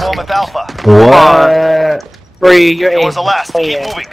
home at Alpha. What? Bree, you're It was the last. Keep yeah. moving.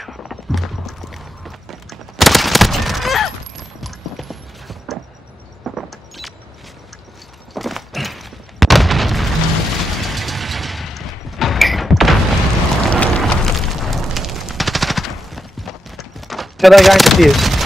Kill that guy in the fuse.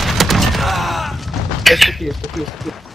That's the fuse, the fuse, the fuse.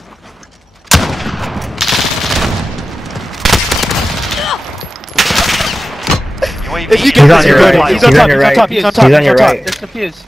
UAV. If you He's get on this, your you're good. right. He's He's on on top, your he's on right. top, he's on He's top, on he's your on top. right. That's the fuse.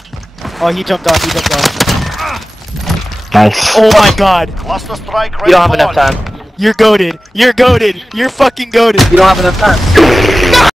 Oh, he jumped off, he jumped off. Nice. Oh my god. Cluster strike You don't have for enough time. You're goaded. You're goaded. You're fucking goaded. You don't have enough time.